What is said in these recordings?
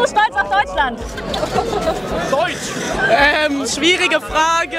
Bist du stolz auf Deutschland? Deutsch. Ähm, schwierige Frage.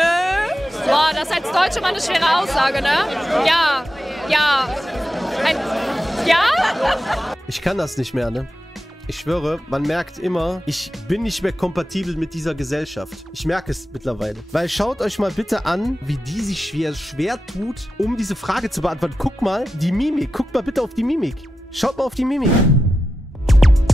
Boah, das ist als Deutsche mal eine schwere Aussage, ne? Ja, ja. Ein, ja? Ich kann das nicht mehr, ne? Ich schwöre, man merkt immer, ich bin nicht mehr kompatibel mit dieser Gesellschaft. Ich merke es mittlerweile. Weil schaut euch mal bitte an, wie die sich schwer, schwer tut, um diese Frage zu beantworten. Guck mal, die Mimik. Guckt mal bitte auf die Mimik. Schaut mal auf die Mimik.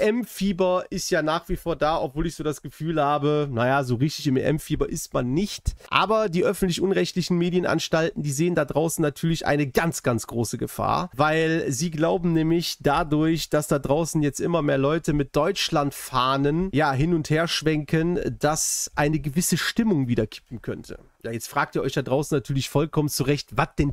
EM-Fieber ist ja nach wie vor da, obwohl ich so das Gefühl habe, naja, so richtig im EM-Fieber ist man nicht. Aber die öffentlich-unrechtlichen Medienanstalten, die sehen da draußen natürlich eine ganz, ganz große Gefahr, weil sie glauben nämlich dadurch, dass da draußen jetzt immer mehr Leute mit Deutschlandfahnen ja hin und her schwenken, dass eine gewisse Stimmung wieder kippen könnte. Ja, jetzt fragt ihr euch da draußen natürlich vollkommen zurecht, was denn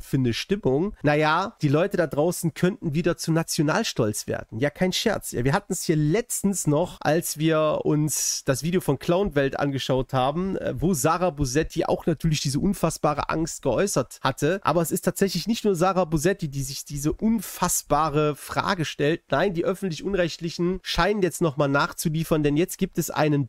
für eine Stimmung? Naja, die Leute da draußen könnten wieder zu Nationalstolz werden. Ja, kein Scherz. Ja, wir hatten es hier letztens noch, als wir uns das Video von Clownwelt angeschaut haben, äh, wo Sarah Busetti auch natürlich diese unfassbare Angst geäußert hatte. Aber es ist tatsächlich nicht nur Sarah Busetti, die sich diese unfassbare Frage stellt. Nein, die öffentlich-unrechtlichen scheinen jetzt nochmal nachzuliefern, denn jetzt gibt es einen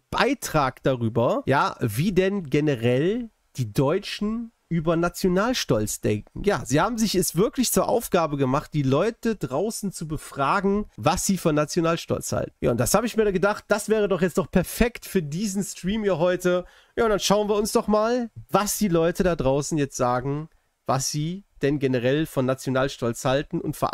Beitrag darüber, ja, wie denn generell die Deutschen über Nationalstolz denken. Ja, sie haben sich es wirklich zur Aufgabe gemacht, die Leute draußen zu befragen, was sie von Nationalstolz halten. Ja, und das habe ich mir da gedacht, das wäre doch jetzt doch perfekt für diesen Stream hier heute. Ja, und dann schauen wir uns doch mal, was die Leute da draußen jetzt sagen, was sie denn generell von Nationalstolz halten und vor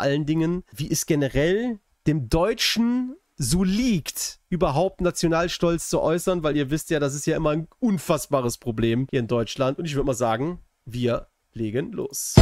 allen Dingen, wie es generell dem Deutschen so liegt, überhaupt Nationalstolz zu äußern, weil ihr wisst ja, das ist ja immer ein unfassbares Problem hier in Deutschland. Und ich würde mal sagen, wir legen los.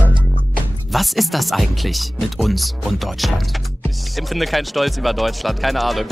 Was ist das eigentlich mit uns und Deutschland? Ich empfinde keinen Stolz über Deutschland, keine Ahnung.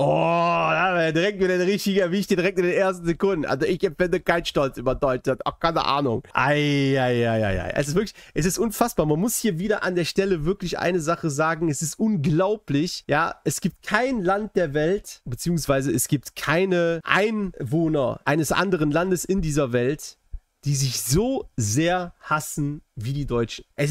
Oh, da wäre direkt wieder ein richtiger Wichtig, direkt in den ersten Sekunden. Also ich empfinde keinen Stolz über Deutschland. Ach, keine Ahnung. Eieieiei. Es ist wirklich, es ist unfassbar. Man muss hier wieder an der Stelle wirklich eine Sache sagen. Es ist unglaublich. Ja, es gibt kein Land der Welt, beziehungsweise es gibt keine Einwohner eines anderen Landes in dieser Welt, die sich so sehr hassen wie die Deutschen. Es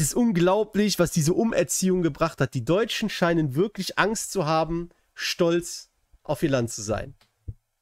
ist unglaublich, was diese Umerziehung gebracht hat. Die Deutschen scheinen wirklich Angst zu haben, stolz auf ihr Land zu sein.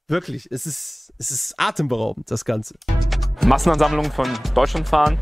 Wirklich, es ist, es ist atemberaubend, das Ganze. Massenansammlungen von Deutschland fahren,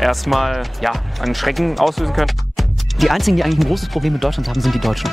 erstmal ja, einen Schrecken auslösen können. Die einzigen, die eigentlich ein großes Problem mit Deutschland haben, sind die Deutschen.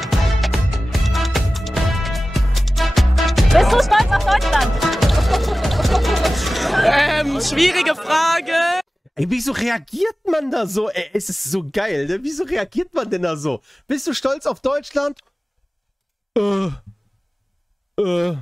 Bist du stolz auf Deutschland? Ähm, schwierige Frage. Ey, wieso reagiert man da so? Ey, es ist so geil, ne? Wieso reagiert man denn da so? Bist du stolz auf Deutschland? Äh. Äh.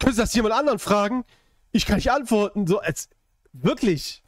Können Sie das jemand anderen fragen? Ich kann nicht antworten. So, als. Wirklich.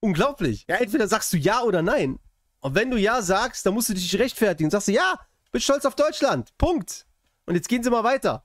Unglaublich. Ja, entweder sagst du ja oder nein. Und wenn du ja sagst, dann musst du dich rechtfertigen. Sagst du, ja, bin stolz auf Deutschland. Punkt. Und jetzt gehen sie mal weiter.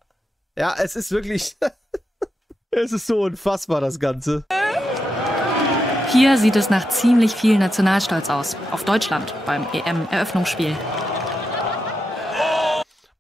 Ja, es ist wirklich. es ist so unfassbar, das Ganze. Hier sieht es nach ziemlich viel Nationalstolz aus. Auf Deutschland beim EM-Eröffnungsspiel.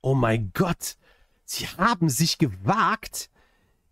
Oh mein Gott. Sie haben sich gewagt,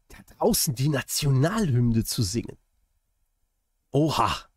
da draußen die Nationalhymne zu singen. Oha.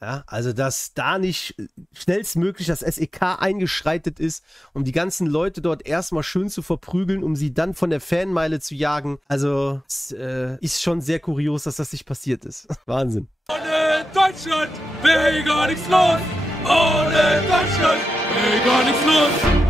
Ja, also dass da nicht schnellstmöglich das SEK eingeschreitet ist, um die ganzen Leute dort erstmal schön zu verprügeln, um sie dann von der Fanmeile zu jagen. Also es äh, ist schon sehr kurios, dass das nicht passiert ist. Wahnsinn. Ohne Deutschland wäre gar nichts los. Ohne Deutschland wäre gar nichts los.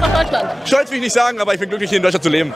Stolz Deutschland? Stolz will ich nicht sagen, aber ich bin glücklich, hier in Deutschland zu leben.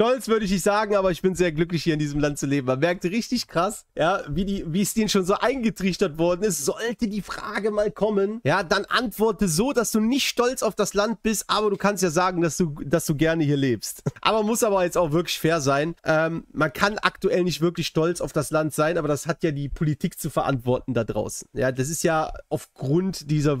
Stolz würde ich nicht sagen, aber ich bin sehr glücklich, hier in diesem Land zu leben. Man merkt richtig krass, ja, wie, die, wie es denen schon so eingetrichtert worden ist. Sollte die Frage mal kommen, ja, dann antworte so, dass du nicht stolz auf das Land bist, aber du kannst ja sagen, dass du, dass du gerne hier lebst. Aber muss aber jetzt auch wirklich fair sein. Ähm, man kann aktuell nicht wirklich stolz auf das Land sein, aber das hat ja die Politik zu verantworten da draußen. Ja, das ist ja aufgrund dieser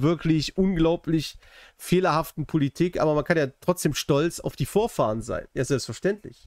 wirklich unglaublich fehlerhaften Politik, aber man kann ja trotzdem stolz auf die Vorfahren sein. Ja, selbstverständlich.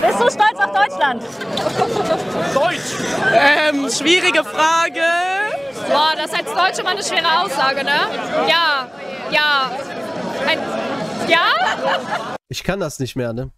Bist du stolz auf Deutschland? Deutsch. Ähm, schwierige Frage. Boah, das ist als Deutsche mal eine schwere Aussage, ne? Ja, ja. Ein, ja? Ich kann das nicht mehr, ne?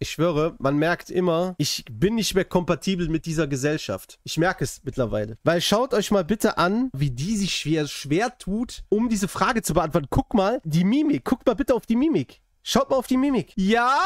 Ich schwöre, man merkt immer, ich bin nicht mehr kompatibel mit dieser Gesellschaft. Ich merke es mittlerweile. Weil schaut euch mal bitte an, wie die sich schwer, schwer tut, um diese Frage zu beantworten. Guck mal, die Mimik. Guckt mal bitte auf die Mimik. Schaut mal auf die Mimik. Ja?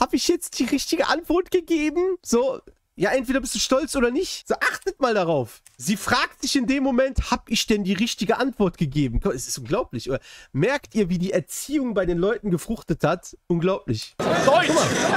Habe ich jetzt die richtige Antwort gegeben? So, ja, entweder bist du stolz oder nicht. So, achtet mal darauf. Sie fragt sich in dem Moment, hab ich denn die richtige Antwort gegeben? Es ist unglaublich. Oder merkt ihr, wie die Erziehung bei den Leuten gefruchtet hat? Unglaublich. Deutsch.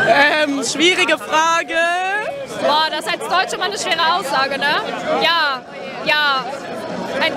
Ähm, schwierige Frage. Boah, das ist als Deutsche mal eine schwere Aussage, ne? Ja, ja. Ein,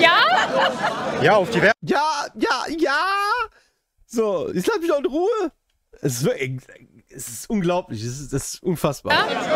ja? Ja, auf die Werte. Ja, ja, ja. So, jetzt lass mich doch in Ruhe. Es ist, wirklich- es ist unglaublich. Es ist, das ist unfassbar.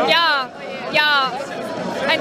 Ja, ja. Ein,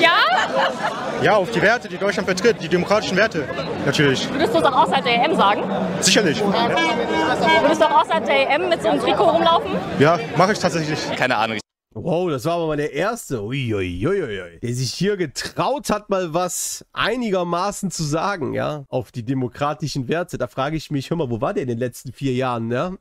ja? Ja, auf die Werte, die Deutschland vertritt, die demokratischen Werte. Natürlich. Würdest du es auch außerhalb der EM sagen? Sicherlich. Würdest du auch außerhalb der EM mit so einem Trikot rumlaufen? Ja, mache ich tatsächlich. Keine Ahnung. Wow, das war aber mal der erste, Uiuiuiui, der sich hier getraut hat, mal was einigermaßen zu sagen, ja, auf die demokratischen Werte. Da frage ich mich, hör mal, wo war der in den letzten vier Jahren, ja?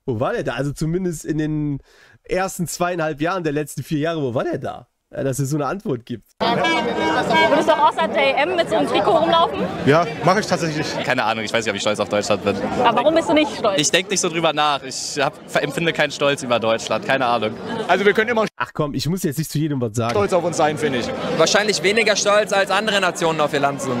Wo war der da? Also zumindest in den ersten zweieinhalb Jahren der letzten vier Jahre, wo war der da? Ja, dass es so eine Antwort gibt. Würdest du auch außerhalb der EM mit so einem Trikot rumlaufen? Ja, mache ich tatsächlich. Keine Ahnung. Ich weiß nicht, ob ich stolz auf Deutschland bin. Aber warum bist du nicht stolz? Ich denke nicht so drüber nach. Ich hab, empfinde keinen Stolz über Deutschland. Keine Ahnung. Also wir können immer Ach komm, ich muss jetzt nicht zu jedem was sagen. stolz auf uns sein, finde ich. Wahrscheinlich weniger stolz als andere Nationen auf ihr Land sind.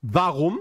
Warum?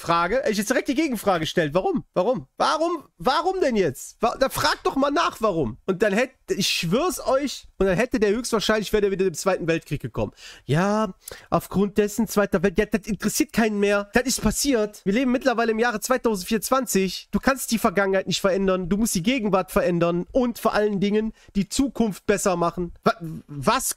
Frage. Ich jetzt direkt die Gegenfrage gestellt. Warum? Warum? Warum? Warum denn jetzt? Da fragt doch mal nach, warum. Und dann hätte, ich schwör's euch, und dann hätte der höchstwahrscheinlich wäre der wieder im Zweiten Weltkrieg gekommen. Ja, aufgrund dessen Zweiter Weltkrieg, ja, das interessiert keinen mehr. Das ist passiert. Wir leben mittlerweile im Jahre 2024. Du kannst die Vergangenheit nicht verändern. Du musst die Gegenwart verändern und vor allen Dingen die Zukunft besser machen. Wa- Was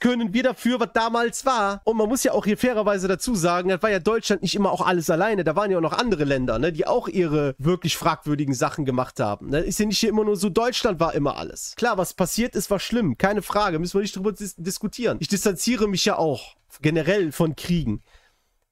können wir dafür, was damals war? Und man muss ja auch hier fairerweise dazu sagen, das war ja Deutschland nicht immer auch alles alleine. Da waren ja auch noch andere Länder, ne, die auch ihre wirklich fragwürdigen Sachen gemacht haben. Ne? Ist ja nicht hier immer nur so, Deutschland war immer alles. Klar, was passiert ist, war schlimm. Keine Frage. Müssen wir nicht drüber dis diskutieren. Ich distanziere mich ja auch generell von Kriegen.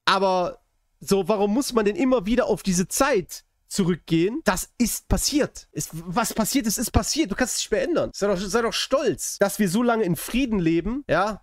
Aber so, warum muss man denn immer wieder auf diese Zeit zurückgehen? Das ist passiert. Ist, was passiert ist, ist passiert. Du kannst es nicht mehr. Sei doch, sei doch stolz, dass wir so lange in Frieden leben, ja.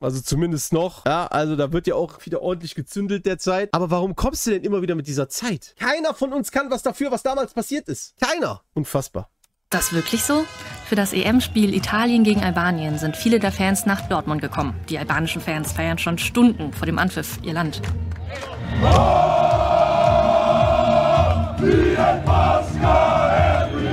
Also zumindest noch. Ja, also da wird ja auch wieder ordentlich gezündelt derzeit. Aber warum kommst du denn immer wieder mit dieser Zeit? Keiner von uns kann was dafür, was damals passiert ist. Keiner. Unfassbar. Das wirklich so? Für das EM-Spiel Italien gegen Albanien sind viele der Fans nach Dortmund gekommen. Die albanischen Fans feiern schon Stunden vor dem Anpfiff ihr Land.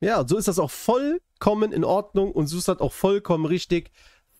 Ja, und so ist das auch vollkommen in Ordnung und so ist das auch vollkommen richtig.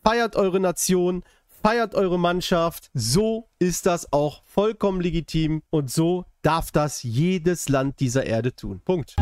Feiert eure Nation, feiert eure Mannschaft. So ist das auch vollkommen legitim und so darf das jedes Land dieser Erde tun. Punkt.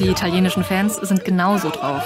Die italienischen Fans sind genauso drauf.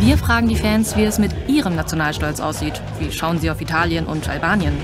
Wir fragen die Fans, wie es mit ihrem Nationalstolz aussieht. Wie schauen sie auf Italien und Albanien?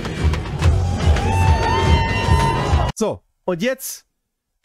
So, und jetzt,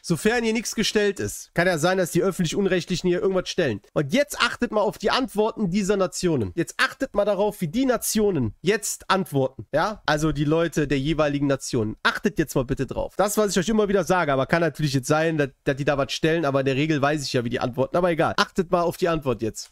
sofern hier nichts gestellt ist, kann ja sein, dass die öffentlich-unrechtlichen hier irgendwas stellen. Und jetzt achtet mal auf die Antworten dieser Nationen. Jetzt achtet mal darauf, wie die Nationen jetzt antworten. Ja, also die Leute der jeweiligen Nationen. Achtet jetzt mal bitte drauf. Das, was ich euch immer wieder sage, aber kann natürlich jetzt sein, dass, dass die da was stellen, aber in der Regel weiß ich ja, wie die antworten. Aber egal. Achtet mal auf die Antwort jetzt.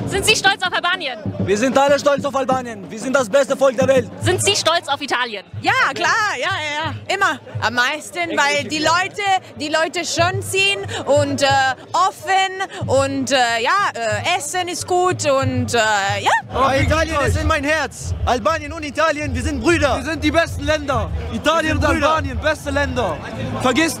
Sind Sie stolz auf Albanien? Wir sind alle stolz auf Albanien. Wir sind das beste Volk der Welt. Sind Sie stolz auf Italien? Ja, klar, ja, ja, ja. Immer. Am meisten, weil die Leute, die Leute schön sind und äh, offen und äh, ja, äh, Essen ist gut und äh, ja. Oh, Italien ist in mein Herz. Albanien und Italien, wir sind Brüder. Wir sind die besten Länder. Italien und Albanien, beste Länder. Vergiss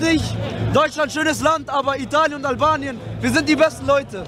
nicht, Deutschland schönes Land, aber Italien und Albanien, wir sind die besten Leute.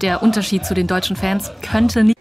Der Unterschied zu den deutschen Fans könnte nicht.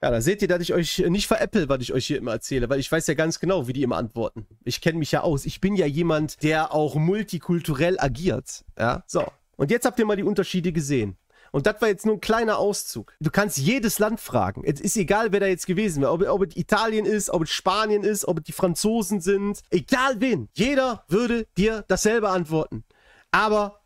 Ja, da seht ihr, dass ich euch nicht veräpple, was ich euch hier immer erzähle, weil ich weiß ja ganz genau, wie die immer antworten. Ich kenne mich ja aus. Ich bin ja jemand, der auch multikulturell agiert. Ja, so. Und jetzt habt ihr mal die Unterschiede gesehen. Und das war jetzt nur ein kleiner Auszug. Du kannst jedes Land fragen. Es ist egal, wer da jetzt gewesen wäre. Ob, ob es Italien ist, ob es Spanien ist, ob es die Franzosen sind. Egal wen. Jeder würde dir dasselbe antworten. Aber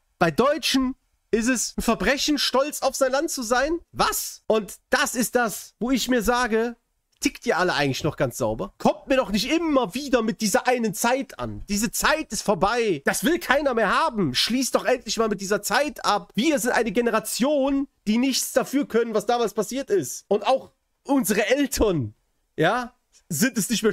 bei Deutschen ist es ein Verbrechen, stolz auf sein Land zu sein? Was? Und das ist das, wo ich mir sage, tickt ihr alle eigentlich noch ganz sauber? Kommt mir doch nicht immer wieder mit dieser einen Zeit an. Diese Zeit ist vorbei. Das will keiner mehr haben. Schließt doch endlich mal mit dieser Zeit ab. Wir sind eine Generation, die nichts dafür können, was damals passiert ist. Und auch unsere Eltern, ja, sind es nicht mehr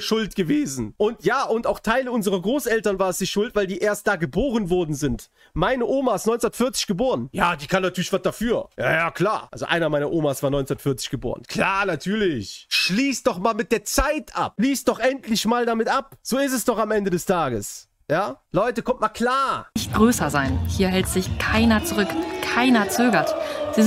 schuld gewesen. Und ja, und auch Teile unserer Großeltern war es nicht schuld, weil die erst da geboren worden sind. Meine Oma ist 1940 geboren. Ja, die kann natürlich was dafür. Ja, ja, klar. Also einer meiner Omas war 1940 geboren. Klar, natürlich. Schließ doch mal mit der Zeit ab. Lies doch endlich mal damit ab. So ist es doch am Ende des Tages. Ja? Leute, kommt mal klar. Nicht größer sein. Hier hält sich keiner zurück. Keiner zögert. Sie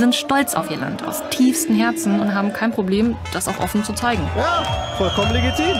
sind stolz auf ihr Land aus tiefstem Herzen und haben kein Problem, das auch offen zu zeigen. Ja, vollkommen legitim.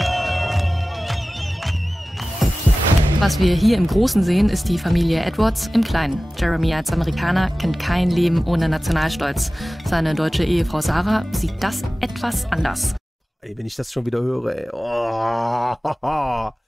Was wir hier im Großen sehen, ist die Familie Edwards im Kleinen. Jeremy als Amerikaner kennt kein Leben ohne Nationalstolz. Seine deutsche Ehefrau Sarah sieht das etwas anders. Ey, wenn ich das schon wieder höre, ey. Oh.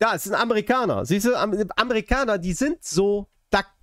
Ja, es sind Amerikaner. Siehst du, Amerikaner, die sind so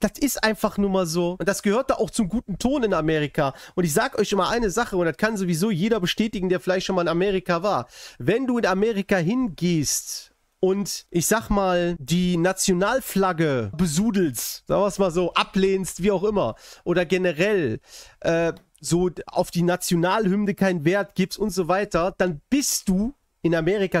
das ist einfach nur mal so. Und das gehört da auch zum guten Ton in Amerika. Und ich sag euch immer eine Sache, und das kann sowieso jeder bestätigen, der vielleicht schon mal in Amerika war. Wenn du in Amerika hingehst und ich sag mal, die Nationalflagge besudelst, sagen wir es mal so, ablehnst, wie auch immer, oder generell äh, so auf die Nationalhymne keinen Wert gibst und so weiter, dann bist du in Amerika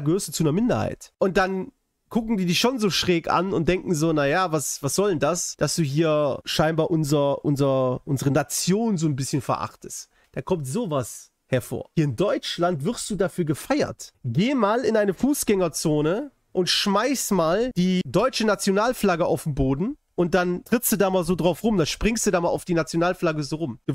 gehörst du zu einer Minderheit. Und dann gucken die dich schon so schräg an und denken so, naja, was, was soll denn das, dass du hier scheinbar unser, unser, unsere Nation so ein bisschen verachtest. Da kommt sowas hervor. Hier in Deutschland wirst du dafür gefeiert. Geh mal in eine Fußgängerzone und schmeiß mal die deutsche Nationalflagge auf den Boden und dann trittst du da mal so drauf rum, dann springst du da mal auf die Nationalflagge so rum. Du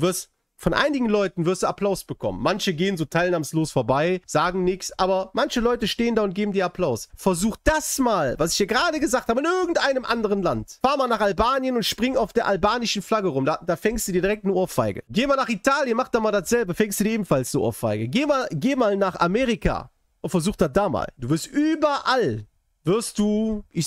wirst von einigen Leuten wirst du Applaus bekommen. Manche gehen so teilnahmslos vorbei, sagen nichts, aber manche Leute stehen da und geben dir Applaus. Versuch das mal, was ich hier gerade gesagt habe, in irgendeinem anderen Land. Fahr mal nach Albanien und spring auf der albanischen Flagge rum. Da, da fängst du dir direkt eine Ohrfeige. Geh mal nach Italien, mach da mal dasselbe, fängst du dir ebenfalls eine Ohrfeige. Geh mal, geh mal nach Amerika und versuch das da mal. Du wirst überall, wirst du, ich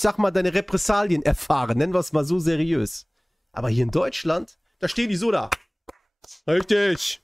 sag mal, deine Repressalien erfahren. Nennen wir es mal so seriös. Aber hier in Deutschland, da stehen die so da. Richtig.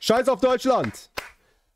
Scheiß auf Deutschland.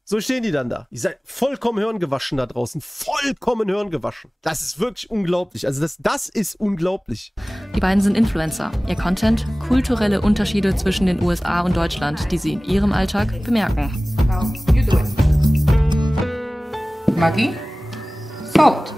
So stehen die dann da. Ihr seid vollkommen hirngewaschen da draußen. Vollkommen hirngewaschen. Das ist wirklich unglaublich. Also das, das ist unglaublich. Die beiden sind Influencer. Ihr Content, kulturelle Unterschiede zwischen den USA und Deutschland, die sie in ihrem Alltag bemerken. Maggi, salt.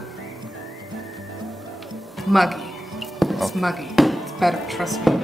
Maggi. Maggi.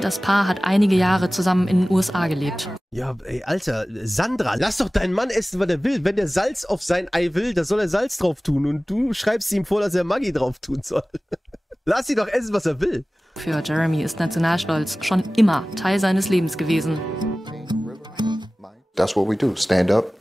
Das Paar hat einige Jahre zusammen in den USA gelebt. Ja, ey, Alter, Sandra, lass doch deinen Mann essen, was er will. Wenn der Salz auf sein Ei will, da soll er Salz drauf tun. Und du schreibst ihm vor, dass er Maggi drauf tun soll. lass ihn doch essen, was er will. Für Jeremy ist Nationalstolz schon immer Teil seines Lebens gewesen. That's what we do. Stand up.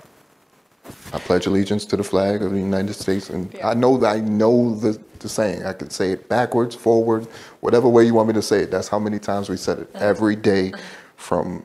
I pledge allegiance to the flag of the United States. And I know that I know the the saying. I could say it backwards, forward, whatever way you want me to say it. That's how many times we said it every day from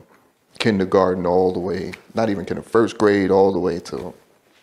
kindergarten all the way, not even kindergarten, first grade all the way till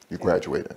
you graduated.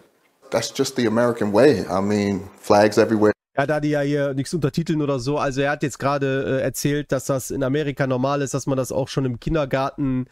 That's just the American way. I mean, flags everywhere. Ja, da die ja hier nichts untertiteln oder so. Also er hat jetzt gerade äh, erzählt, dass das in Amerika normal ist, dass man das auch schon im Kindergarten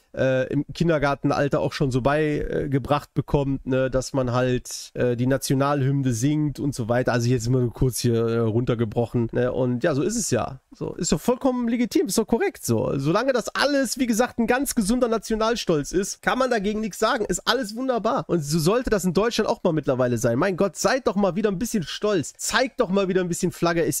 äh, im Kindergartenalter auch schon so beigebracht bekommt, ne, dass man halt äh, die Nationalhymne singt und so weiter. Also jetzt mal kurz hier äh, runtergebrochen. Ne? Und ja, so ist es ja. So, ist doch vollkommen legitim, ist doch korrekt so. Solange das alles, wie gesagt, ein ganz gesunder Nationalstolz ist, kann man dagegen nichts sagen. Ist alles wunderbar. Und so sollte das in Deutschland auch mal mittlerweile sein. Mein Gott, seid doch mal wieder ein bisschen stolz. Zeigt doch mal wieder ein bisschen Flagge. Es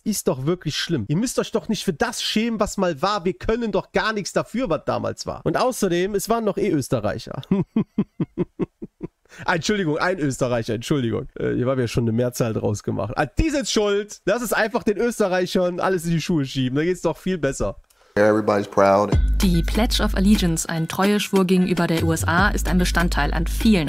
ist doch wirklich schlimm. Ihr müsst euch doch nicht für das schämen, was mal war. Wir können doch gar nichts dafür, was damals war. Und außerdem Problem, es waren noch eh Österreicher. Entschuldigung, ein Österreicher, Entschuldigung. Äh, hier haben wir schon eine Mehrzahl draus gemacht. Ah, die sind schuld. Lass es einfach den Österreichern alles in die Schuhe schieben. Da geht es doch viel besser. Everybody's proud. Die Pledge of Allegiance, ein Treueschwur gegenüber der USA, ist ein Bestandteil an vielen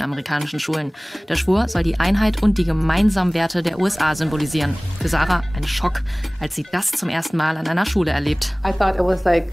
amerikanischen Schulen. Der Schwur soll die Einheit und die gemeinsamen Werte der USA symbolisieren. Für Sarah ein Schock, als sie das zum ersten Mal an einer Schule erlebt. I thought it was like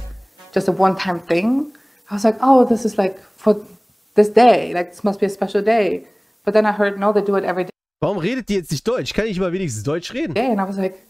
just a one-time thing. I was like, oh, this is like for this day, like this must be a special day. But then I heard, no, they do it every day. Warum redet die jetzt nicht Deutsch? Kann ich mal wenigstens Deutsch reden? And I was like,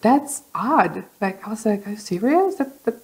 that's odd. Like, I was like, are you serious? That, that...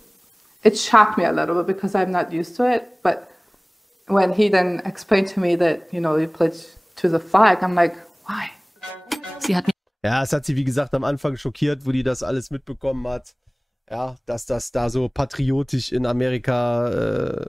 It shocked me a little bit because I'm not used to it. But when he then explained to me that, you know, you pledge to the flag, I'm like, why? Sie hat Ja, es hat sie, wie gesagt, am Anfang schockiert, wo die das alles mitbekommen hat. Ja, dass das da so patriotisch in Amerika äh,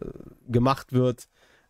gemacht wird.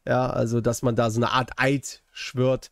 Ja, also, dass man da so eine Art Eid schwört.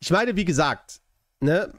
Ich meine, wie gesagt, ne,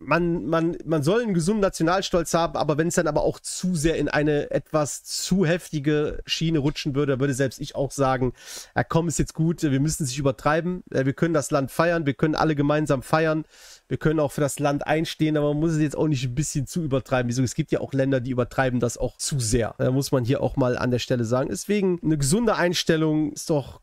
man, man, man soll einen gesunden Nationalstolz haben, aber wenn es dann aber auch zu sehr in eine etwas zu heftige Schiene rutschen würde, würde selbst ich auch sagen, ja komm, ist jetzt gut, wir müssen sich übertreiben, wir können das Land feiern, wir können alle gemeinsam feiern, wir können auch für das Land einstehen, aber man muss es jetzt auch nicht ein bisschen zu übertreiben. Wieso? Es gibt ja auch Länder, die übertreiben das auch zu sehr. Da muss man hier auch mal an der Stelle sagen. Deswegen eine gesunde Einstellung ist doch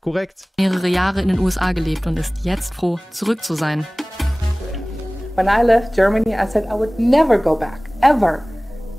korrekt. Mehrere Jahre in den USA gelebt und ist jetzt froh, zurück zu sein. When I left Germany, I said I would never go back, ever.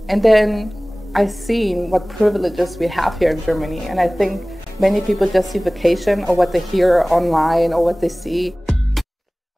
And then I seen what privileges we have here in Germany. And I think many people just see vacation or what they hear online or what they see.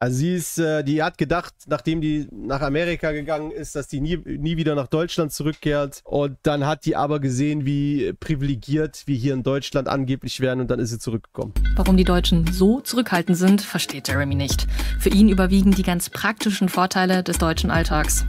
Also sie ist, äh, die hat gedacht, nachdem die nach Amerika gegangen ist, dass die nie, nie wieder nach Deutschland zurückkehrt. Und dann hat die aber gesehen, wie privilegiert wir hier in Deutschland angeblich wären und dann ist sie zurückgekommen. Warum die Deutschen so zurückhaltend sind, versteht Jeremy nicht. Für ihn überwiegen die ganz praktischen Vorteile des deutschen Alltags.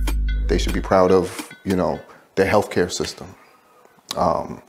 They should be proud of, you know, their healthcare system. Um,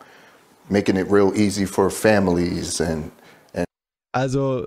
making it real easy for families and, and Also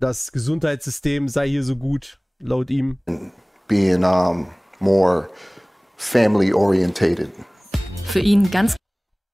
das Gesundheitssystem sei hier so gut, laut ihm. being um, more family orientated. Für ihn ganz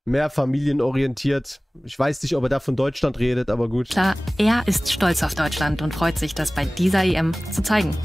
Mehr familienorientiert. Ich weiß nicht, ob er da von Deutschland redet, aber gut. klar, er ist stolz auf Deutschland und freut sich, das bei dieser EM zu zeigen.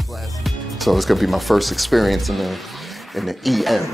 So it's gonna be my first experience in the in the EM.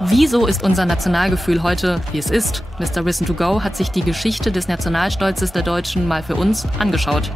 Wieso ist unser Nationalgefühl heute, wie es ist? Mr. Listen to Go hat sich die Geschichte des Nationalstolzes der Deutschen mal für uns angeschaut.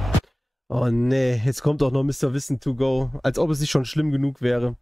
Oh nee, jetzt kommt auch noch Mr. Wissen to go. Als ob es nicht schon schlimm genug wäre.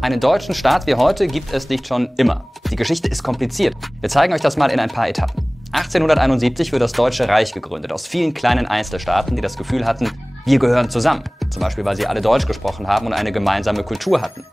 Einen deutschen Staat wie heute gibt es nicht schon immer. Die Geschichte ist kompliziert. Wir zeigen euch das mal in ein paar Etappen. 1871 wird das Deutsche Reich gegründet, aus vielen kleinen Einzelstaaten, die das Gefühl hatten, wir gehören zusammen. Zum Beispiel, weil sie alle Deutsch gesprochen haben und eine gemeinsame Kultur hatten.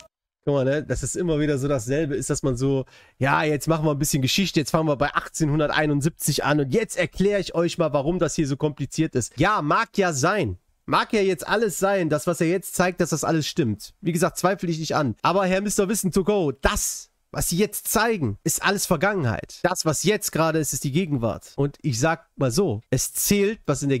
Guck mal, ne, das ist immer wieder so dasselbe, ist, dass man so, ja, jetzt machen wir ein bisschen Geschichte, jetzt fangen wir bei 1871 an und jetzt erkläre ich euch mal, warum das hier so kompliziert ist. Ja, mag ja sein. Mag ja jetzt alles sein, das, was er jetzt zeigt, dass das alles stimmt. Wie gesagt, zweifle ich nicht an. Aber Herr Mr. Wissen to go, das, was sie jetzt zeigen, ist alles Vergangenheit. Das, was jetzt gerade ist, ist die Gegenwart. Und ich sag mal so, es zählt, was in der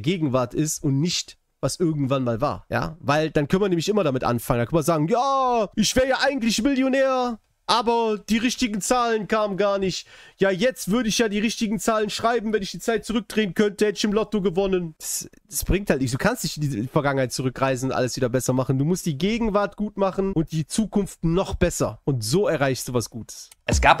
Gegenwart ist und nicht was irgendwann mal war, ja? Weil dann können wir nämlich immer damit anfangen. Da können wir sagen, ja, ich wäre ja eigentlich Millionär, aber die richtigen Zahlen kamen gar nicht. Ja, jetzt würde ich ja die richtigen Zahlen schreiben, wenn ich die Zeit zurückdrehen könnte, hätte ich im Lotto gewonnen. Das, das bringt halt nicht. Du kannst nicht in die Vergangenheit zurückreisen und alles wieder besser machen. Du musst die Gegenwart gut machen und die Zukunft noch besser. Und so erreichst du was Gutes. Es gab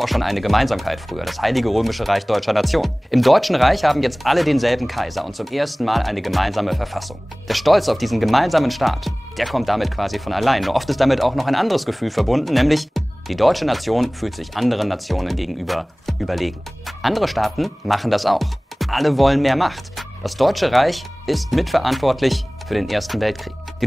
auch schon eine Gemeinsamkeit früher, das Heilige Römische Reich deutscher Nation. Im Deutschen Reich haben jetzt alle denselben Kaiser und zum ersten Mal eine gemeinsame Verfassung. Der Stolz auf diesen gemeinsamen Staat, der kommt damit quasi von allein. Nur oft ist damit auch noch ein anderes Gefühl verbunden, nämlich die deutsche Nation fühlt sich anderen Nationen gegenüber überlegen. Andere Staaten machen das auch. Alle wollen mehr Macht. Das Deutsche Reich ist mitverantwortlich für den Ersten Weltkrieg. Die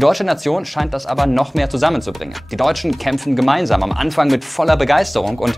deutsche Nation scheint das aber noch mehr zusammenzubringen. Die Deutschen kämpfen gemeinsam, am Anfang mit voller Begeisterung und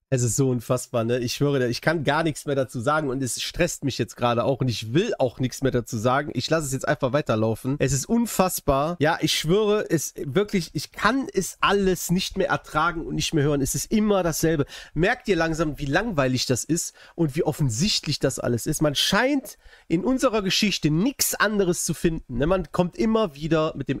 Es ist so unfassbar, ne? Ich schwöre, ich kann gar nichts mehr dazu sagen und es stresst mich jetzt gerade auch und ich will auch nichts mehr dazu sagen. Ich lasse es jetzt einfach weiterlaufen. Es ist unfassbar. Ja, ich schwöre, es wirklich, ich kann es alles nicht mehr ertragen und nicht mehr hören. Es ist immer dasselbe. Merkt ihr langsam, wie langweilig das ist und wie offensichtlich das alles ist? Man scheint in unserer Geschichte nichts anderes zu finden. Ne? Man kommt immer wieder mit dem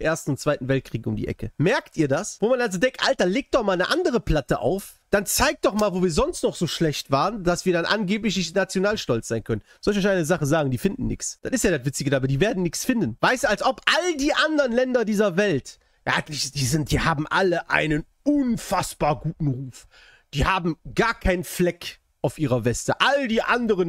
Ersten und Zweiten Weltkrieg um die Ecke. Merkt ihr das? Wo man also denkt, Alter, leg doch mal eine andere Platte auf dann zeigt doch mal, wo wir sonst noch so schlecht waren, dass wir dann angeblich nicht nationalstolz sein können. Soll ich euch eine Sache sagen, die finden nichts. Das ist ja das Witzige dabei, die werden nichts finden. Weiß, als ob all die anderen Länder dieser Welt, ja, die, sind, die haben alle einen unfassbar guten Ruf. Die haben gar keinen Fleck auf ihrer Weste. All die anderen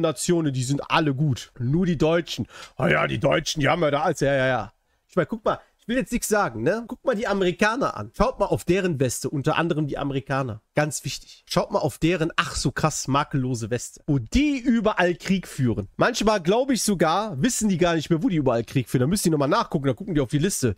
Nationen, die sind alle gut. Nur die Deutschen. Ah ja, die Deutschen, die haben ja da alles. Ja, ja, ja. Ich meine, guck mal, will jetzt nichts sagen, ne? Guck mal die Amerikaner an. Schaut mal auf deren Weste, unter anderem die Amerikaner. Ganz wichtig. Schaut mal auf deren, ach so krass, makellose Weste. Wo die überall Krieg führen. Manchmal glaube ich sogar, wissen die gar nicht mehr, wo die überall Krieg führen. Da müssen die nochmal nachgucken, da gucken die auf die Liste.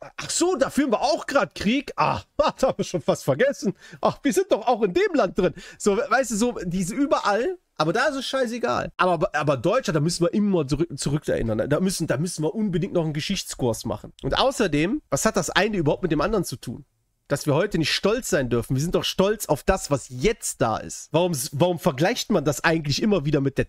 Ach so, da führen wir auch gerade Krieg. Ah, da haben wir schon fast vergessen. Ach, wir sind doch auch in dem Land drin. So, weißt du, so, diese überall. Aber da ist es scheißegal. Aber, aber Deutschland, da müssen wir immer zurück, zurück erinnern. Da müssen, da müssen wir unbedingt noch einen Geschichtskurs machen. Und außerdem, was hat das eine überhaupt mit dem anderen zu tun? Dass wir heute nicht stolz sein dürfen. Wir sind doch stolz auf das, was jetzt da ist. Warum, warum vergleicht man das eigentlich immer wieder mit der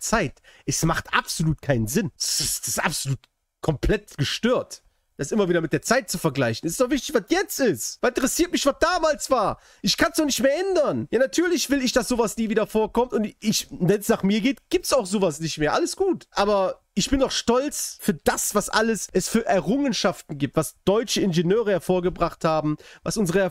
Zeit? Es macht absolut keinen Sinn. Das ist, das ist absolut komplett gestört das immer wieder mit der Zeit zu vergleichen. Es ist doch wichtig, was jetzt ist. Was interessiert mich, was damals war? Ich kann es doch nicht mehr ändern. Ja, natürlich will ich, dass sowas nie wieder vorkommt. Und ich, wenn es nach mir geht, gibt es auch sowas nicht mehr. Alles gut. Aber ich bin doch stolz für das, was alles es für Errungenschaften gibt, was deutsche Ingenieure hervorgebracht haben, was unsere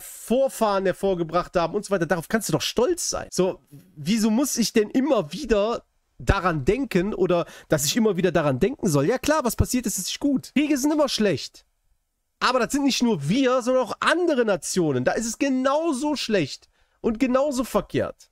Vorfahren hervorgebracht haben und so weiter. Darauf kannst du doch stolz sein. So, wieso muss ich denn immer wieder daran denken oder dass ich immer wieder daran denken soll. Ja klar, was passiert ist, ist nicht gut. Kriege sind immer schlecht. Aber das sind nicht nur wir, sondern auch andere Nationen. Da ist es genauso schlecht und genauso verkehrt.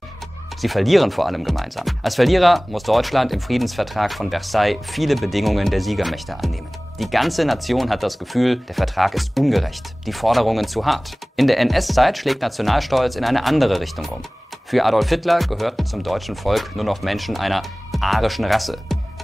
Sie verlieren vor allem gemeinsam. Als Verlierer muss Deutschland im Friedensvertrag von Versailles viele Bedingungen der Siegermächte annehmen. Die ganze Nation hat das Gefühl, der Vertrag ist ungerecht, die Forderungen zu hart. In der NS-Zeit schlägt Nationalstolz in eine andere Richtung um. Für Adolf Hitler gehörten zum deutschen Volk nur noch Menschen einer arischen Rasse.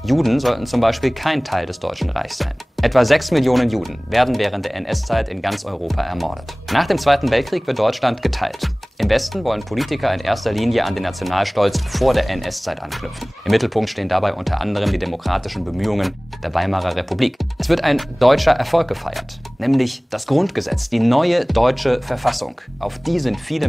Juden sollten zum Beispiel kein Teil des Deutschen Reichs sein. Etwa 6 Millionen Juden werden während der NS-Zeit in ganz Europa ermordet. Nach dem Zweiten Weltkrieg wird Deutschland geteilt. Im Westen wollen Politiker in erster Linie an den Nationalstolz vor der NS-Zeit anknüpfen. Im Mittelpunkt stehen dabei unter anderem die demokratischen Bemühungen der Weimarer Republik. Es wird ein deutscher Erfolg gefeiert, nämlich das Grundgesetz, die neue deutsche Verfassung. Auf die sind viele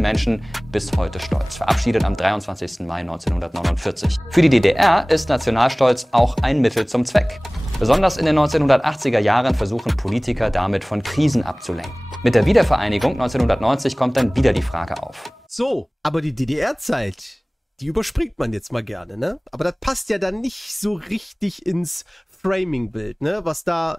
Menschen bis heute stolz, verabschiedet am 23. Mai 1949. Für die DDR ist Nationalstolz auch ein Mittel zum Zweck. Besonders in den 1980er Jahren versuchen Politiker damit von Krisen abzulenken. Mit der Wiedervereinigung 1990 kommt dann wieder die Frage auf. So, aber die DDR-Zeit, die überspringt man jetzt mal gerne, ne? Aber das passt ja dann nicht so richtig ins Framing-Bild, ne? Was da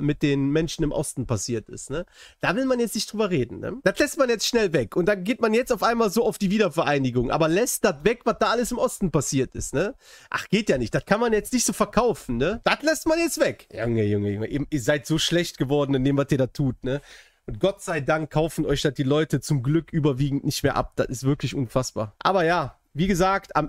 mit den Menschen im Osten passiert ist, ne? Da will man jetzt nicht drüber reden, ne? Das lässt man jetzt schnell weg. Und dann geht man jetzt auf einmal so auf die Wiedervereinigung. Aber lässt das weg, was da alles im Osten passiert ist, ne? Ach, geht ja nicht. Das kann man jetzt nicht so verkaufen, ne? Das lässt man jetzt weg. Junge, Junge, Junge. Ihr, ihr seid so schlecht geworden in dem, was ihr da tut, ne? Und Gott sei Dank kaufen euch das die Leute zum Glück überwiegend nicht mehr ab. Das ist wirklich unfassbar. Aber ja, wie gesagt, am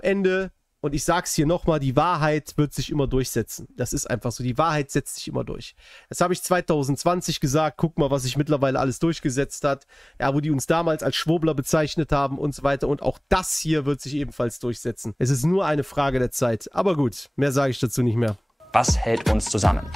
Ende, und ich sag's hier nochmal, die Wahrheit wird sich immer durchsetzen. Das ist einfach so. Die Wahrheit setzt sich immer durch. Das habe ich 2020 gesagt. Guck mal, was sich mittlerweile alles durchgesetzt hat. Ja, wo die uns damals als Schwurbler bezeichnet haben und so weiter. Und auch das hier wird sich ebenfalls durchsetzen. Es ist nur eine Frage der Zeit. Aber gut, mehr sage ich dazu nicht mehr. Was hält uns zusammen?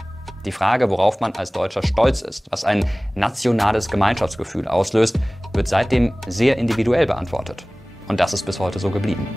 Die Frage, worauf man als Deutscher stolz ist, was ein nationales Gemeinschaftsgefühl auslöst, wird seitdem sehr individuell beantwortet. Und das ist bis heute so geblieben.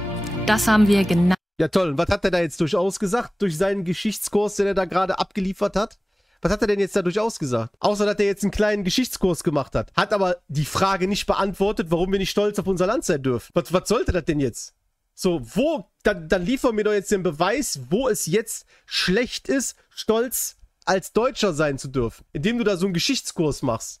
Das haben wir genau. Ja, toll. Und was hat er da jetzt durchaus gesagt? Durch seinen Geschichtskurs, den er da gerade abgeliefert hat? Was hat er denn jetzt da durchaus gesagt? Außer, dass er jetzt einen kleinen Geschichtskurs gemacht hat. Hat aber die Frage nicht beantwortet, warum wir nicht stolz auf unser Land sein dürfen. Was, was sollte das denn jetzt? So, wo, dann, dann liefern mir doch jetzt den Beweis, wo es jetzt schlecht ist, stolz als Deutscher sein zu dürfen, indem du da so einen Geschichtskurs machst,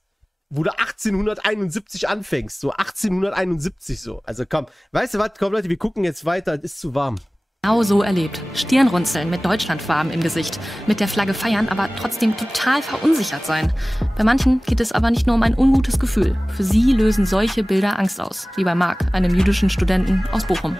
wo du 1871 anfängst, so 1871 so. Also komm, weißt du was, komm Leute, wir gucken jetzt weiter, es ist zu warm. Genau so erlebt. Stirnrunzeln mit Deutschlandfarben im Gesicht. Mit der Flagge feiern, aber trotzdem total verunsichert sein. Bei manchen geht es aber nicht nur um ein ungutes Gefühl. Für sie lösen solche Bilder Angst aus. Wie bei Marc, einem jüdischen Studenten aus Bochum.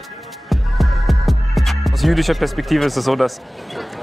Aus jüdischer Perspektive ist es so, dass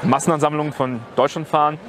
Massenansammlungen von Deutschland fahren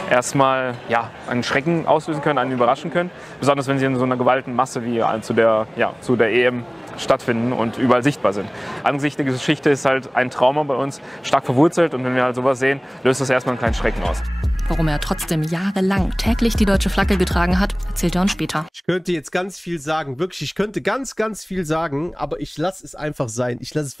erstmal ja, einen Schrecken auslösen können, einen überraschen können. Besonders wenn sie in so einer gewaltigen Masse wie zu der, ja, zu der EM stattfinden und überall sichtbar sind. Angesichts der Geschichte ist halt ein Trauma bei uns stark verwurzelt und wenn wir halt sowas sehen, löst das erstmal einen kleinen Schrecken aus. Warum er trotzdem jahrelang täglich die deutsche Flagge getragen hat, erzählt er uns später. Ich könnte jetzt ganz viel sagen, wirklich, ich könnte ganz, ganz viel sagen, aber ich lasse es einfach sein. Ich lasse es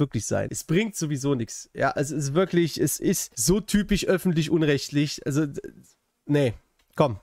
wirklich sein. Es bringt sowieso nichts. Ja, es ist wirklich, es ist so typisch öffentlich unrechtlich. Also, nee, komm.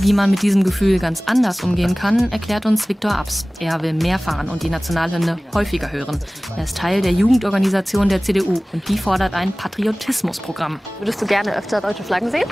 Wie man mit diesem Gefühl ganz anders umgehen kann, erklärt uns Viktor Abs. Er will mehr fahren und die Nationalhymne häufiger hören. Er ist Teil der Jugendorganisation der CDU und die fordert ein Patriotismusprogramm. Würdest du gerne öfter deutsche Flaggen sehen?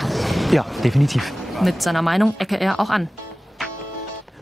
Ja, definitiv. Mit seiner Meinung ecke er auch an.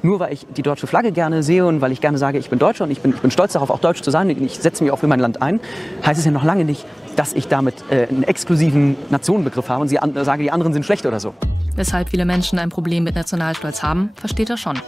Nur weil ich die deutsche Flagge gerne sehe und weil ich gerne sage, ich bin Deutscher und ich bin, ich bin stolz darauf, auch Deutsch zu sein und ich setze mich auch für mein Land ein, heißt es ja noch lange nicht, dass ich damit äh, einen exklusiven Nationenbegriff habe und sie an, sage, die anderen sind schlecht oder so. Weshalb viele Menschen ein Problem mit Nationalstolz haben, versteht er schon.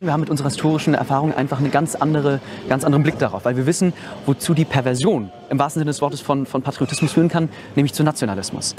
Wir haben mit unserer historischen Erfahrung einfach einen ganz, andere, ganz anderen Blick darauf, weil wir wissen, wozu die Perversion im wahrsten Sinne des Wortes von, von Patriotismus führen kann, nämlich zu Nationalismus.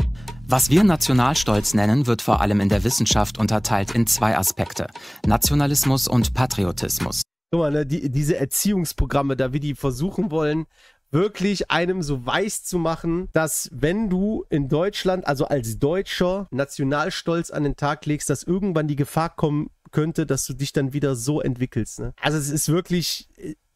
Was wir Nationalstolz nennen, wird vor allem in der Wissenschaft unterteilt in zwei Aspekte. Nationalismus und Patriotismus. Guck mal, ne, die, diese Erziehungsprogramme, da wir die versuchen wollen, wirklich einem so weiß zu machen, dass wenn du in Deutschland, also als Deutscher, Nationalstolz an den Tag legst, dass irgendwann die Gefahr kommen könnte, dass du dich dann wieder so entwickelst. Ne? Also es ist wirklich,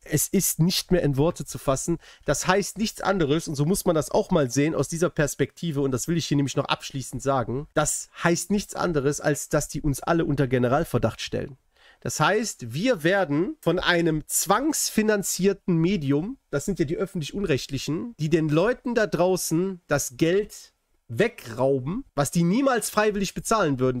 es ist nicht mehr in Worte zu fassen. Das heißt nichts anderes, und so muss man das auch mal sehen aus dieser Perspektive, und das will ich hier nämlich noch abschließend sagen, das heißt nichts anderes, als dass die uns alle unter Generalverdacht stellen. Das heißt, wir werden von einem zwangsfinanzierten Medium, das sind ja die öffentlich-unrechtlichen, die den Leuten da draußen das Geld wegrauben, was die niemals freiwillig bezahlen würden,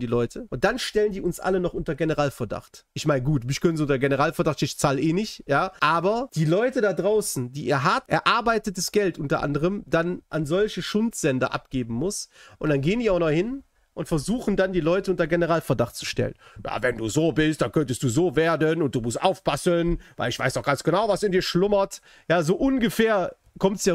die Leute. Und dann stellen die uns alle noch unter Generalverdacht. Ich meine, gut, mich können sie unter Generalverdacht, ich zahle eh nicht, ja. Aber die Leute da draußen, die ihr hart erarbeitetes Geld unter anderem dann an solche Schundsender abgeben muss. Und dann gehen die auch noch hin und versuchen dann die Leute unter Generalverdacht zu stellen. Ja, wenn du so bist, dann könntest du so werden und du musst aufpassen, weil ich weiß doch ganz genau, was in dir schlummert. Ja, so ungefähr kommt es ja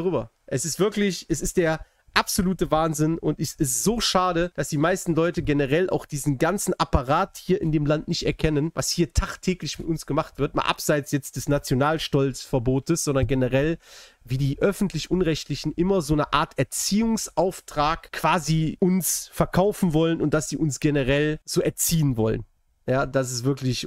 rüber. Es ist wirklich, es ist der absolute Wahnsinn und es ist so schade, dass die meisten Leute generell auch diesen ganzen Apparat hier in dem Land nicht erkennen, was hier tagtäglich mit uns gemacht wird. Mal abseits jetzt des Nationalstolzverbotes, sondern generell, wie die öffentlich-unrechtlichen immer so eine Art Erziehungsauftrag quasi uns verkaufen wollen und dass sie uns generell so erziehen wollen. Ja, das ist wirklich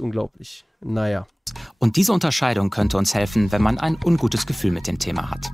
unglaublich. Naja. Und diese Unterscheidung könnte uns helfen, wenn man ein ungutes Gefühl mit dem Thema hat.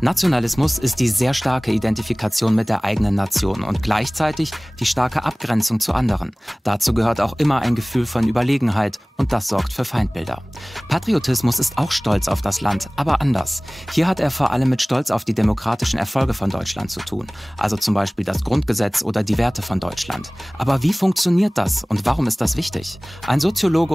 Nationalismus ist die sehr starke Identifikation mit der eigenen Nation und gleichzeitig die starke Abgrenzung zu anderen. Dazu gehört auch immer ein Gefühl von Überlegenheit und das sorgt für Feindbilder. Patriotismus ist auch stolz auf das Land, aber anders. Hier hat er vor allem mit Stolz auf die demokratischen Erfolge von Deutschland zu tun, also zum Beispiel das Grundgesetz oder die Werte von Deutschland. Aber wie funktioniert das und warum ist das wichtig? Ein Soziologe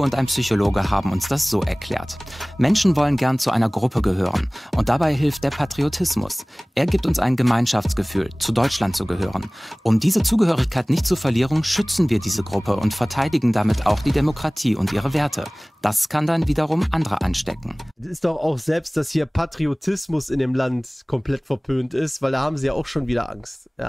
und ein Psychologe haben uns das so erklärt. Menschen wollen gern zu einer Gruppe gehören und dabei hilft der Patriotismus. Er gibt uns ein Gemeinschaftsgefühl, zu Deutschland zu gehören. Um diese Zugehörigkeit nicht zu verlieren, schützen wir diese Gruppe und verteidigen damit auch die Demokratie und ihre Werte. Das kann dann wiederum andere anstecken. Es ist doch auch selbst, dass hier Patriotismus in dem Land komplett verpönt ist, weil da haben sie ja auch schon wieder Angst. Ja,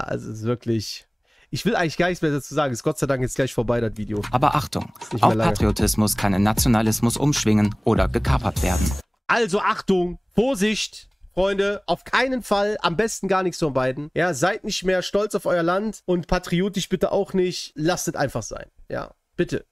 also es ist wirklich. Ich will eigentlich gar nichts mehr dazu sagen. Ist Gott sei Dank jetzt gleich vorbei, das Video. Aber Achtung, auch Patriotismus kann in Nationalismus umschwingen oder gekapert werden. Also Achtung, Vorsicht, Freunde, auf keinen Fall, am besten gar nichts von beiden. Ja, seid nicht mehr stolz auf euer Land und patriotisch bitte auch nicht. Lasst es einfach sein. Ja, bitte.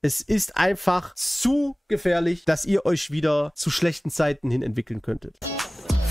Es ist einfach zu gefährlich, dass ihr euch wieder zu schlechten Zeiten hin entwickeln könntet.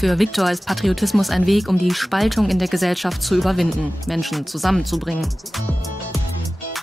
Für Viktor ist Patriotismus ein Weg, um die Spaltung in der Gesellschaft zu überwinden, Menschen zusammenzubringen.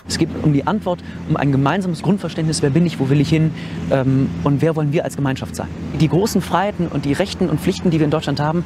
Es geht um die Antwort, um ein gemeinsames Grundverständnis, wer bin ich, wo will ich hin ähm, und wer wollen wir als Gemeinschaft sein. Die großen Freiheiten und die Rechten und Pflichten, die wir in Deutschland haben,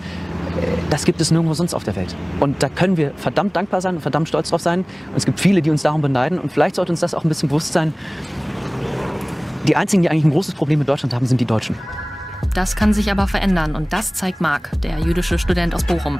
äh, das gibt es nirgendwo sonst auf der Welt. Und da können wir verdammt dankbar sein und verdammt stolz drauf sein. Und es gibt viele, die uns darum beneiden. Und vielleicht sollte uns das auch ein bisschen bewusst sein. Die einzigen, die eigentlich ein großes Problem mit Deutschland haben, sind die Deutschen. Das kann sich aber verändern und das zeigt Marc, der jüdische Student aus Bochum.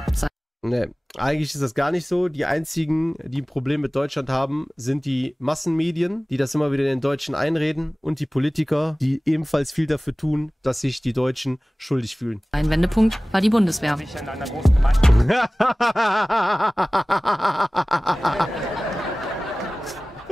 Nee, eigentlich ist das gar nicht so. Die einzigen, die ein Problem mit Deutschland haben, sind die Massenmedien, die das immer wieder den Deutschen einreden und die Politiker, die ebenfalls viel dafür tun, dass sich die Deutschen schuldig fühlen. Ein Wendepunkt war die Bundeswehr.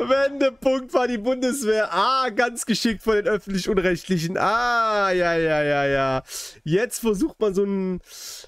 Wendepunkt war die Bundeswehr. Ah, ganz geschickt von den öffentlich-unrechtlichen. Ah, ja, ja, ja, ja. Jetzt versucht man so ein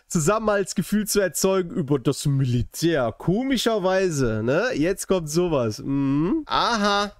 Zusammenhaltsgefühl zu erzeugen über das Militär. Komischerweise, ne? Jetzt kommt sowas. Mhm. Aha.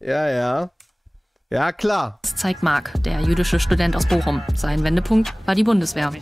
Ja, ja. Ja, klar. Das zeigt Marc, der jüdische Student aus Bochum. Sein Wendepunkt war die Bundeswehr.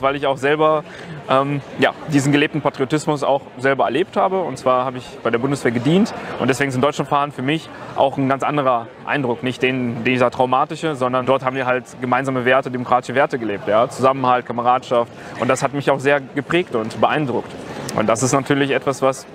Weil ich auch selber ähm, ja, diesen gelebten Patriotismus auch selber erlebt habe. Und zwar habe ich bei der Bundeswehr gedient. Und deswegen sind Deutschlandfahren für mich auch ein ganz anderer Eindruck. Nicht den, dieser traumatische, sondern dort haben wir halt gemeinsame Werte, demokratische Werte gelebt. Ja? Zusammenhalt, Kameradschaft. Und das hat mich auch sehr geprägt und beeindruckt. Und das ist natürlich etwas, was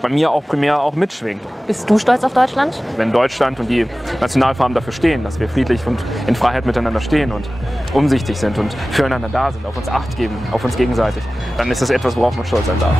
bei mir auch primär auch mitschwingt. Bist du stolz auf Deutschland? Wenn Deutschland und die Nationalfarben dafür stehen, dass wir friedlich und in Freiheit miteinander stehen und umsichtig sind und füreinander da sind, auf uns Acht geben, auf uns gegenseitig, dann ist das etwas, worauf man stolz sein darf.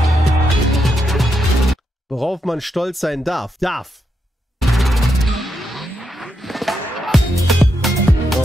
Worauf man stolz sein darf. Darf.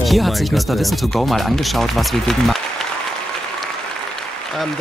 Hier Oh hat sich Gott, Mr. ey. Wissen to Go mal angeschaut, was wir gegen Ma Ähm,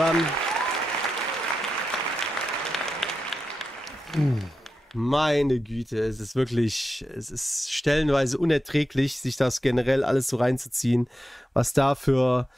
Meine Güte, es ist wirklich, es ist stellenweise unerträglich, sich das generell alles so reinzuziehen, was da für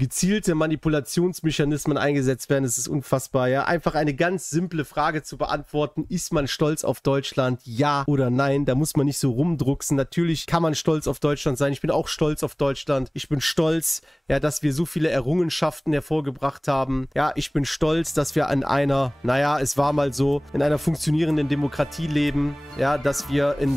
gezielte Manipulationsmechanismen eingesetzt werden. Es ist unfassbar, ja. Einfach eine ganz simple Frage zu beantworten. Ist man stolz auf Deutschland? Ja oder nein? Da muss man nicht so rumdrucksen. Natürlich kann man stolz auf Deutschland sein. Ich bin auch stolz auf Deutschland. Ich bin stolz, ja, dass wir so viele Errungenschaften hervorgebracht haben. Ja, ich bin stolz, dass wir an einer, naja, es war mal so, in einer funktionierenden Demokratie leben. Ja, dass wir in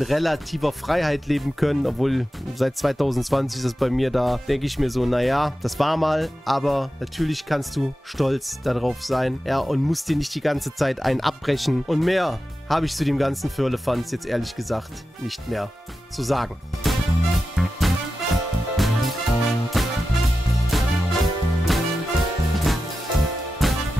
relativer Freiheit leben können, obwohl seit 2020 ist das bei mir da, denke ich mir so, naja, das war mal, aber natürlich kannst du stolz darauf sein, ja, und musst dir nicht die ganze Zeit einen abbrechen. Und mehr habe ich zu dem ganzen Firlefanz jetzt ehrlich gesagt nicht mehr zu sagen.